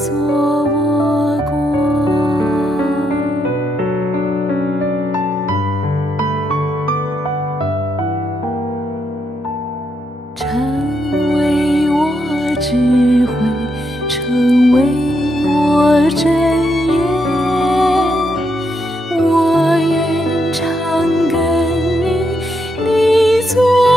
做我，成为我智慧，成为。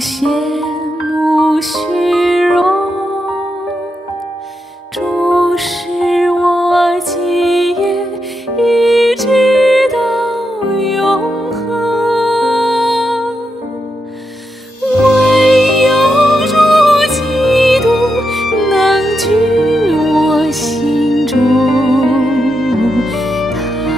些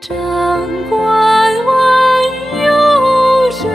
掌管万有人，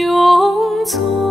永存。